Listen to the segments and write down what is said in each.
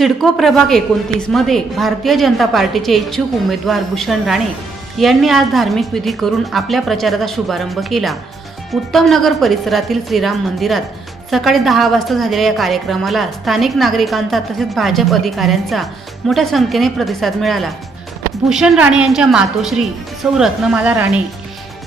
सिडको प्रभाग एकोणतीसमध्ये भारतीय जनता पार्टीचे इच्छुक उमेदवार भूषण राणे यांनी आज धार्मिक विधी करून आपल्या प्रचाराचा शुभारंभ केला. उत्तम नगर परिसरातील श्रीराम मंदिरात सकाळी दहा वाजता झालेल्या या कार्यक्रमाला स्थानिक नागरिकांचा तसेच भाजप अधिकाऱ्यांचा मोठ्या संख्येने प्रतिसाद मिळाला. भूषण राणे यांच्या मातोश्री सौ रत्नमाला राणे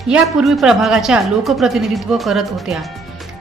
यापूर्वी प्रभागाच्या लोकप्रतिनिधित्व करत होत्या.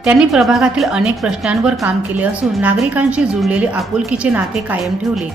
त्यांनी प्रभागातील अनेक प्रश्नांवर काम केले असून नागरिकांशी जुळलेले आपुलकीचे नाते कायम ठेवले.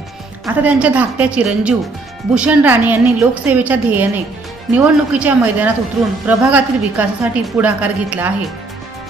आता त्यांच्या धाकट्या चिरंजीव भूषण राणे यांनी लोकसेवेच्या ध्येयाने निवडणुकीच्या मैदानात उतरून प्रभागातील विकासासाठी पुढाकार घेतला आहे.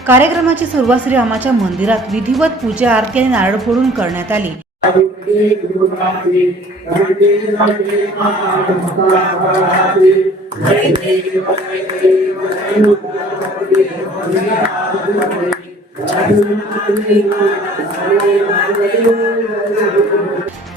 कार्यक्रमाची सुरुवात श्रीरामाच्या मंदिरात विधिवत पूजा आरती आणि नारळ फोडून करण्यात आली.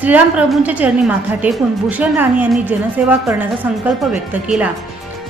श्रीराम प्रभूंच्या चरणी माथा टेकून भूषण राणे यांनी जनसेवा करण्याचा संकल्प व्यक्त केला.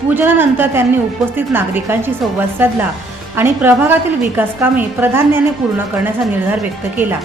पूजनानंतर त्यांनी उपस्थित नागरिकांशी संवाद साधला आणि प्रभागातील विकास कामे प्राधान्याने पूर्ण करण्याचा निर्धार व्यक्त केला.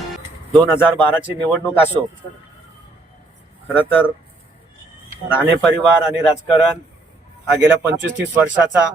दोन हजार बाराची निवडणूक असो खर तर राणे परिवार आणि राजकारण हा गेल्या पंचवीस तीस वर्षाचा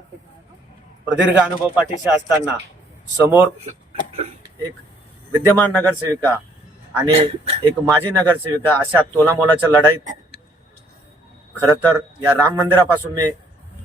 प्रदीर्घ अनुभव पाठीशी असताना समोर एक विद्यमान नगरसेविका आणि एक माजी नगरसेविका अशा तोलामोलाच्या लढाईत खर तर या राम मंदिरापासून मी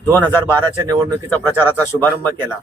दोन हजार बाराच्या निवडणुकीचा प्रचाराचा शुभारंभ केला.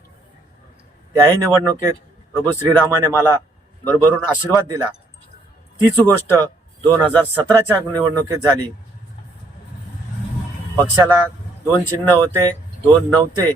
त्याही निवडणुकीत प्रभू श्रीरामाने मला भरभरून आशीर्वाद दिला. तीच गोष्ट दोन हजार सतराच्या निवडणुकीत झाली. पक्षाला दोन चिन्ह होते दोन नव्हते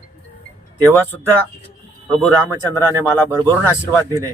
तेव्हा सुद्धा प्रभू रामचंद्राने मला भरभरून आशीर्वाद दिले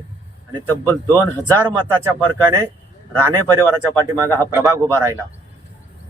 आणि तब्बल दोन हजार मताच्या फरकाने राणे परिवाराच्या पाठीमागे हा प्रभाग उभा राहिला.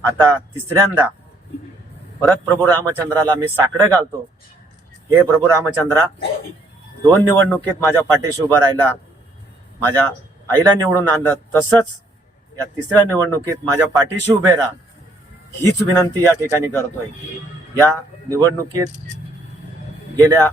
आता तिसऱ्यांदा परत प्रभू रामचंद्राला मी साकडं घालतो. हे प्रभू रामचंद्रा दोन निवडणुकीत माझ्या पाठीशी उभा राहिला. माझ्या आईला निवडून आणलं. तसंच या तिसऱ्या निवडणुकीत माझ्या पाठीशी उभे राहा. हीच विनंती या ठिकाणी करतोय. या निवडणुकीत गेल्या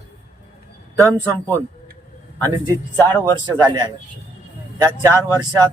टर्म संपून आणि जी चार वर्ष झाले आहेत त्या चार वर्षात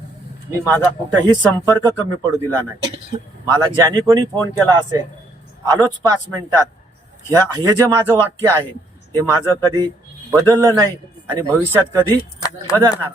मी माझा कुठंही संपर्क कमी पडू दिला नाही. मला ज्याने कोणी फोन केला असेल आलोच पाच मिनिटात. ह्या हे जे माझं वाक्य आहे ते माझं कधी बदललं नाही आणि भविष्यात कधी बदलणार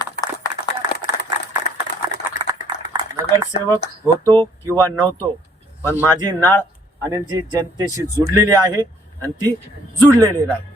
नगरसेवक होतो किंवा नव्हतो पण माझी नाळ आणि जी जनतेशी जुडलेली आहे आणि ती जुडलेली राहील.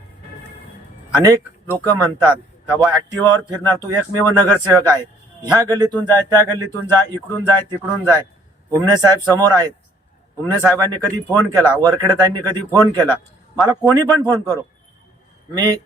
अनेक लोक म्हणतात का बा ऍक्टिव्हावर फिरणार तू एकमेव नगरसेवक आहे. ह्या गल्लीतून जाय त्या गल्लीतून जाय इकडून जाय तिकडून जाय. उमने साहेब समोर आहेत. उमने साहेबांनी कधी फोन केला वरखेडतांनी कधी फोन केला? मला कोणी पण फोन करो. मी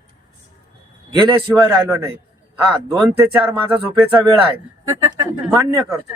गेल्याशिवाय राहिलो नाही. हा दोन ते चार माझा झोपेचा वेळ आहे. मान्य करतो.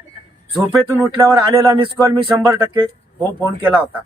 झोपेतून उठल्यावर आलेला मिस कॉल मी शंभर टक्के हो फोन केला होता.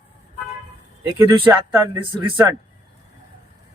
एके दिवशी आता रिसंट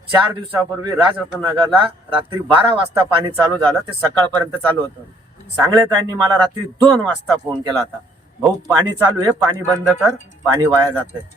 चार दिवसापूर्वी राजरत्ननगरला रात्री बारा वाजता पाणी चालू झालं ते सकाळपर्यंत चालू होतं. सांगलेतांनी मला रात्री दोन वाजता फोन केला होता. भाऊ पाणी चालू आहे पाणी बंद कर पाणी वाया जाते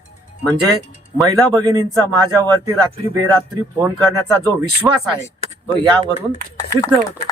म्हणजे महिला भगिनींचा माझ्यावरती रात्री बेरात्री फोन करण्याचा जो विश्वास आहे तो यावरून सिद्ध होतो.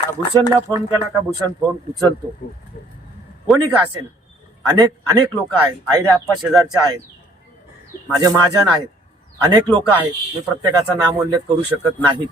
का भूषणला फोन केला का भूषण फोन उचलतो? कोणी का असेल? अनेक अनेक लोक आहेत आईरे आप्पा शेजारचे आहेत माझे महाजन आहेत. अनेक लोक आहेत मी प्रत्येकाचा नाम उल्लेख करू शकत नाही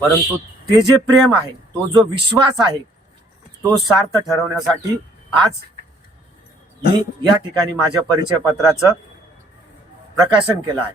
परंतु ते जे प्रेम आहे तो जो विश्वास आहे तो सार्थ ठरवण्यासाठी आज मी या ठिकाणी माझ्या परिचय पत्राचं प्रकाशन केलं आहे.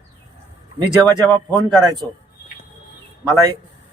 मी जेव्हा जेव्हा फोन करायचो मला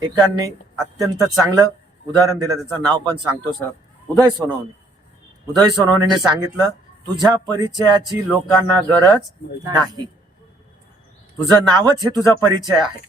एकांनी अत्यंत चांगलं उदाहरण दिलं त्याचं नाव पण सांगतो सर. उदय सोनवणे. उदय सोनवणेने सांगितलं तुझ्या परिचयाची लोकांना गरज नाही. तुझं नावच हे तुझा परिचय आहे.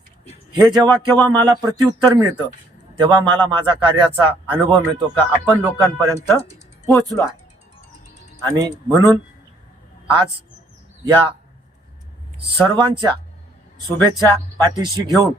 हे जेव्हा केव्हा मला प्रत्युत्तर मिळतं तेव्हा मला माझा कार्याचा अनुभव मिळतो का आपण लोकांपर्यंत पोचलो आहे. आणि म्हणून आज या सर्वांच्या शुभेच्छा पाठीशी घेऊन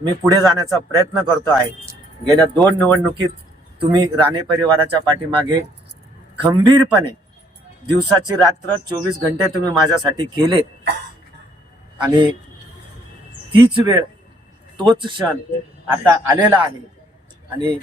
मी पुढे जाण्याचा प्रयत्न करतो आहे. गेल्या दोन निवडणुकीत तुम्ही राणे परिवाराच्या पाठीमागे खंबीरपणे दिवसाची रात्र चोवीस घंटे तुम्ही माझ्यासाठी केले आणि तीच वेळ तोच क्षण आता आलेला आहे. आणि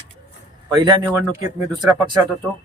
पहिल्या निवडणुकीत मी दुसऱ्या पक्षात होतो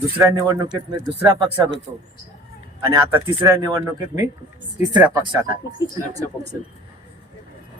दुसऱ्या निवडणुकीत मी दुसऱ्या पक्षात होतो आणि आता तिसऱ्या निवडणुकीत मी तिसऱ्या पक्षात आहे.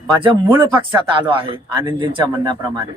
माझ्या मूळ पक्षात आलो आहे आनंदींच्या म्हणण्याप्रमाणे.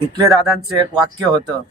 इथले दादांचं एक वाक्य होतं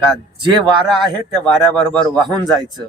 का जे वारा आहे त्या वाऱ्याबरोबर वाहून जायचं.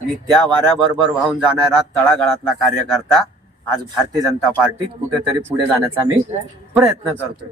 आणि त्या वाऱ्याबरोबर वाहून जाणारा तळागाळातला कार्यकर्ता आज भारतीय जनता पार्टीत कुठेतरी पुढे जाण्याचा मी प्रयत्न करतोय.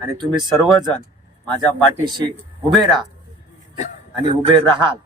आणि तुम्ही सर्वजण माझ्या पाठीशी उभे राहा. आणि उभे राहाल.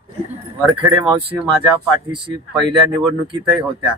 वरखेडे मावशी माझ्या पाठीशी पहिल्या निवडणुकीतही होत्या.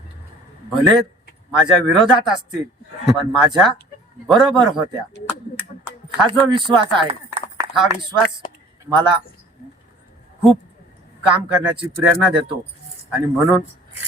भले माझ्या विरोधात असतील पण माझ्या बरोबर होत्या. हा जो विश्वास आहे हा विश्वास मला खूप काम करण्याची प्रेरणा देतो. आणि म्हणून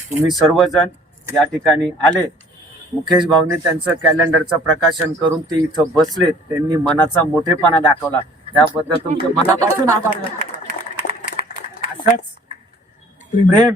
तुम्ही सर्वजण या ठिकाणी आले. मुकेश भाऊने त्यांचं कॅलेंडरचं प्रकाशन करून ते इथं बसलेत त्यांनी मनाचा मोठेपणा दाखवला. त्याबद्दल तुमचे मनापासून आभार असंच प्रेम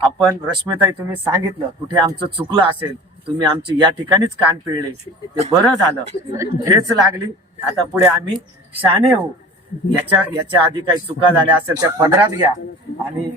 आपण रश्मिताई तुम्ही सांगितलं कुठे आमचं चुकलं असेल तुम्ही आमची या ठिकाणीच कान पिळले. ते बरं झालं. हेच लागली. आता पुढे आम्ही शाने हो याच्या याच्या आधी काही चुका झाल्या असेल त्या पदरात घ्या. आणि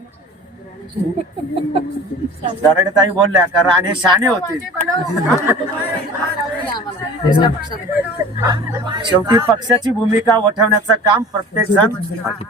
दरडेताई बोलल्या का राणे शाने होतील शेवटी पक्षाची भूमिका वठवण्याचं काम प्रत्येक जण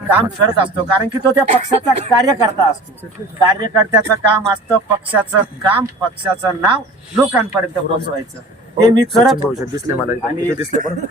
काम करत असतो. कारण की तो त्या पक्षाचा कार्यकर्ता असतो. कार्यकर्त्याचं काम असतं पक्षाचं काम पक्षाचं नाव लोकांपर्यंत पोहोचवायचं. ते मी करत होतो. दिसले मला आणि इथे दिसले पण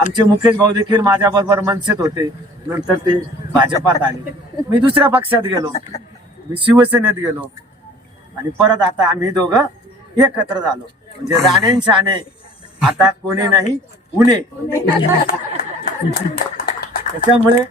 आमचे मुकेश भाऊ देखील माझ्या बरोबर मनसेत होते. नंतर ते भाजपात आले. मी दुसऱ्या पक्षात गेलो. मी शिवसेनेत गेलो. आणि परत आता आम्ही दोघं एकत्र झालो. म्हणजे राणे शाणे. आता कोणी नाही उणे. त्याच्यामुळे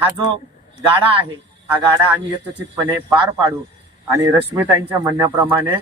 हा जो गाडा आहे हा गाडा आम्ही यथोचितपणे पार पाडू. आणि रश्मिताईंच्या म्हणण्याप्रमाणे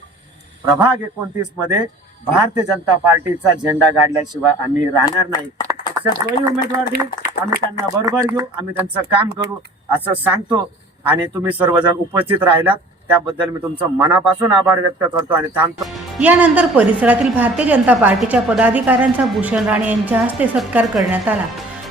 प्रभाग एकोणतीसमध्ये भारतीय जनता पार्टीचा झेंडा गाडल्याशिवाय आम्ही राहणार नाही. पक्ष जोही उमेदवार देईल. आम्ही त्यांना बरोबर घेऊ. आम्ही त्यांचं काम करू असं सांगतो. आणि तुम्ही सर्वजण उपस्थित राहिलात त्याबद्दल मी तुमचं मनापासून आभार व्यक्त करतो आणि थांबतो. यानंतर परिसरातील भारतीय जनता पार्टीच्या पदाधिकाऱ्यांचा भूषण राणे यांच्या हस्ते सत्कार करण्यात आला.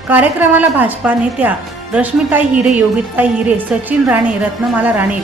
कार्यक्रमाला भाजपा नेत्या रश्मिताई हिरे योगिताई हिरे सचिन राणे रत्नमाला राणे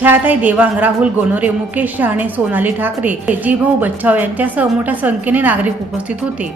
छायाताई देवांग राहुल गोनोरे मुकेश शहाणे सोनाली ठाकरे जीभाऊ बच्छाव यांच्यासह मोठ्या संख्येने नागरिक उपस्थित होते.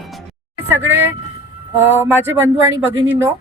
सगळे माझे बंधू आणि भगिनींनो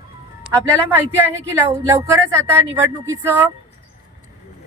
आपल्याला माहिती आहे की लव लवकरच आता निवडणुकीचं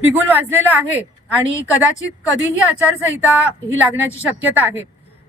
बिगुल वाजलेलं आहे आणि कदाचित कधीही आचारसंहिता ही लागण्याची शक्यता आहे.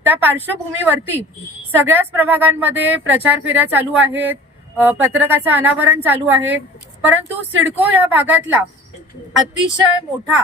त्या पार्श्वभूमीवरती सगळ्याच प्रभागांमध्ये प्रचार फेऱ्या चालू आहेत पत्रकाचं अनावरण चालू आहे. परंतु सिडको या भागातला अतिशय मोठा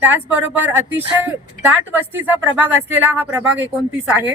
त्याचबरोबर अतिशय दाट वस्तीचा प्रभाग असलेला हा प्रभाग एकोणतीस आहे.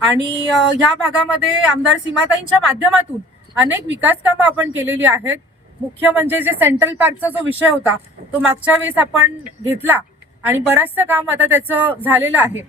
आणि या भागामध्ये आमदार सीमाताईंच्या माध्यमातून अनेक विकास कामं आपण केलेली आहेत. मुख्य म्हणजे जे सेंट्रल पार्कचा जो विषय होता तो मागच्या वेळेस आपण घेतला आणि बरचसं काम आता त्याचं झालेलं आहे.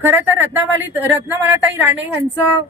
खरं तर रत्नामाली रत्नमालाताई राणे यांचं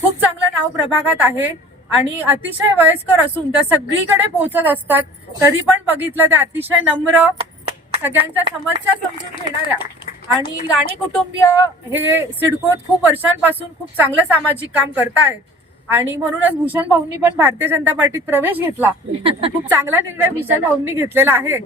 खूप चांगलं नाव प्रभागात आहे आणि अतिशय वयस्कर असून त्या सगळीकडे पोहोचत असतात. कधी पण बघितलं त्या अतिशय नम्र सगळ्यांच्या समस्या समजून घेणाऱ्या आणि राणे कुटुंबीय हे सिडकोत खूप वर्षांपासून खूप चांगलं सामाजिक काम करतायत. आणि म्हणूनच भूषण भाऊंनी पण भारतीय जनता पार्टीत प्रवेश घेतला. खूप चांगला निर्णय भूषण भाऊंनी घेतलेला आहे.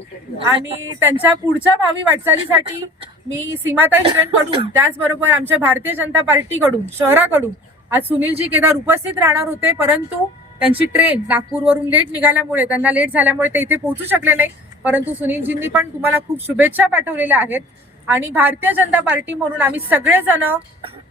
आणि त्यांच्या पुढच्या भावी वाटचालीसाठी मी सीमाताई हिरेनकडून त्याचबरोबर आमच्या भारतीय जनता पार्टीकडून शहराकडून आज सुनीलजी केदार उपस्थित राहणार होते. परंतु त्यांची ट्रेन नागपूरवरून लेट निघाल्यामुळे त्यांना लेट झाल्यामुळे ते इथे पोहोचू शकले नाही. परंतु सुनीलजींनी पण तुम्हाला खूप शुभेच्छा पाठवलेल्या आहेत. आणि भारतीय जनता पार्टी म्हणून आम्ही सगळेजण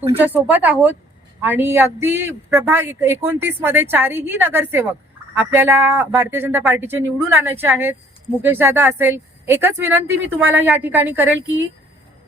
तुमच्यासोबत आहोत. आणि अगदी प्रभाग एकोणतीसमध्ये चारही नगरसेवक आपल्याला भारतीय जनता पार्टीचे निवडून आणायचे आहेत. मुकेश दादा असेल. एकच विनंती मी तुम्हाला या ठिकाणी करेल की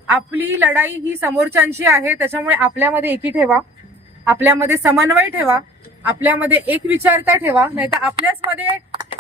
आपली लढाई ही समोरच्यांची आहे. त्याच्यामुळे आपल्यामध्ये एकी ठेवा. आपल्यामध्ये समन्वय ठेवा. आपल्यामध्ये एक विचारता ठेवा. नाही तर आपल्याच मध्ये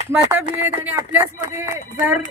मतभेद आणि आपल्याच मध्ये जर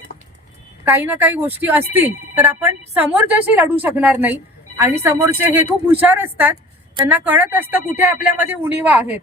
काही ना काही गोष्टी असतील तर आपण समोरच्याशी लढू शकणार नाही. आणि समोरचे हे खूप हुशार असतात. त्यांना कळत असतं कुठे आपल्यामध्ये उणीवा आहेत.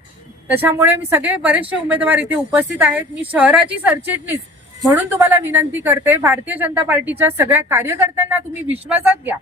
त्याच्यामुळे मी सगळे बरेचसे उमेदवार इथे उपस्थित आहेत. मी शहराची सरचिटणीस म्हणून तुम्हाला विनंती करते भारतीय जनता पार्टीच्या सगळ्या कार्यकर्त्यांना तुम्ही विश्वासात घ्या.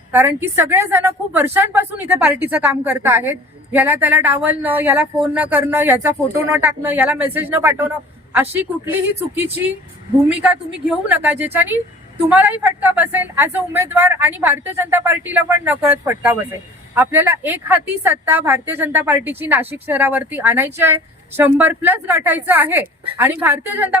कारण की सगळेजण खूप वर्षांपासून इथे पार्टीचं काम करत आहेत. याला त्याला डावलणं याला फोन न करणं याचा फोटो न टाकणं याला मेसेज न पाठवणं अशी कुठलीही चुकीची भूमिका तुम्ही घेऊ नका ज्याच्यानी तुम्हालाही फटका बसेल ऍज अ उमेदवार आणि भारतीय जनता पार्टीला पण नकळत फटका बसेल. आपल्याला एक हाती सत्ता भारतीय जनता पार्टीची नाशिक शहरावरती आणायची आहे. शंभर प्लस गाठायचं आहे. आणि भारतीय जनता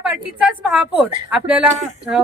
पार्टीचाच महापौर आपल्याला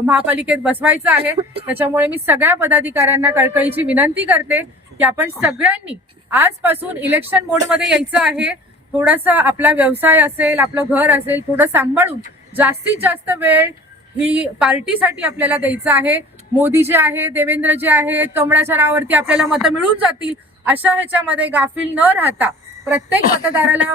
महापालिकेत बसवायचा आहे. त्याच्यामुळे मी सगळ्या पदाधिकाऱ्यांना कळकळीची विनंती करते की आपण सगळ्यांनी आजपासून इलेक्शन मोडमध्ये यायचं आहे. थोडासा आपला व्यवसाय असेल आपलं घर असेल थोडं सांभाळून जास्तीत जास्त वेळ ही पार्टीसाठी आपल्याला द्यायचं आहे. मोदी जे आहे देवेंद्र जे आहे कमळाच्या नावावरती आपल्याला मतं मिळून जातील. अशा ह्याच्यामध्ये गाफील न राहता प्रत्येक मतदाराला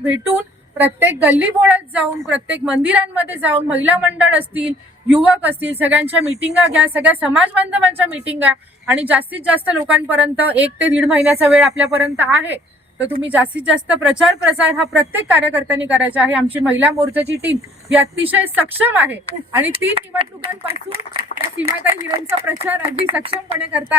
भेटून प्रत्येक गल्लीबोळात जाऊन प्रत्येक मंदिरांमध्ये जाऊन महिला मंडळ असतील युवक असतील सगळ्यांच्या मिटिंगा घ्या सगळ्या समाज बांधवांच्या मिटिंगा आणि जास्तीत जास्त लोकांपर्यंत एक ते दीड महिन्याचा वेळ आपल्यापर्यंत आहे. तर तुम्ही जास्तीत जास्त प्रचार प्रसार हा प्रत्येक कार्यकर्त्यांनी करायचा आहे. आमची महिला मोर्चाची टीम ही अतिशय सक्षम आहे आणि तीन निवडणुकांपासून त्या सीमाताई हिरेंचा प्रचार अगदी सक्षमपणे करता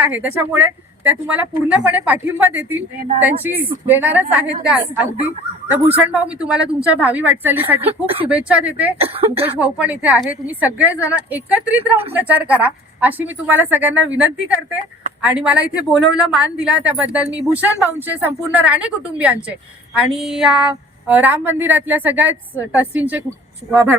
आहे. त्याच्यामुळे त्या तुम्हाला पूर्णपणे पाठिंबा देतील. त्यांची देणारच आहेत त्या अगदी. तर भूषण भाऊ मी तुम्हाला तुमच्या भावी वाटचालीसाठी खूप शुभेच्छा देते. मुकेश भाऊ पण इथे आहे. तुम्ही सगळेजण एकत्रित राहून प्रचार करा अशी मी तुम्हाला सगळ्यांना विनंती करते. आणि मला इथे बोलवलं मान दिला त्याबद्दल मी भूषण भाऊंचे संपूर्ण राणे कुटुंबियांचे. आणि या राम मंदिरातल्या सगळ्याच टस्सींचे खूप आभार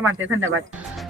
मानते. धन्यवाद.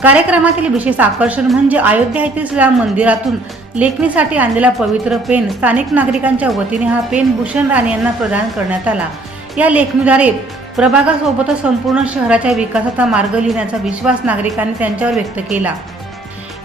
कार्यक्रमातील विशेष आकर्षण म्हणजे अयोध्या येथील श्रीराम मंदिरातून लेखणीसाठी आणलेला पवित्र पेन स्थानिक नागरिकांच्या वतीने हा पेन भूषण राणे यांना प्रदान करण्यात आला. या लेखणीद्वारे प्रभागासोबतच संपूर्ण शहराच्या विकासाचा मार्ग लिहिण्याचा विश्वास नागरिकांनी त्यांच्यावर व्यक्त केला.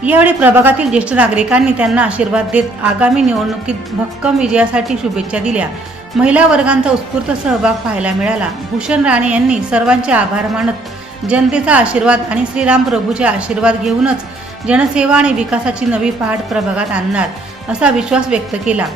यावेळी प्रभागातील ज्येष्ठ नागरिकांनी त्यांना आशीर्वाद देत आगामी निवडणुकीत भक्कम विजयासाठी शुभेच्छा दिल्या. महिला वर्गांचा उत्स्फूर्त सहभाग पाहायला मिळाला. भूषण राणे यांनी सर्वांचे आभार मानत जनतेचा आशीर्वाद आणि श्रीराम प्रभूचे आशीर्वाद घेऊनच जनसेवा आणि विकासाची नवी पहाट प्रभागात आणणार असा विश्वास व्यक्त केला.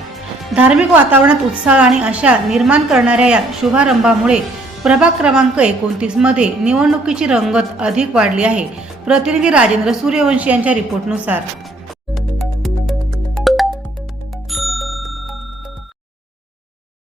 धार्मिक वातावरणात उत्साह आणि आशा निर्माण करणाऱ्या या शुभारंभामुळे प्रभाग क्रमांक एकोणतीसमध्ये निवडणुकीची रंगत अधिक वाढली आहे. प्रतिनिधी राजेंद्र सूर्यवंशी यांच्या रिपोर्टनुसार.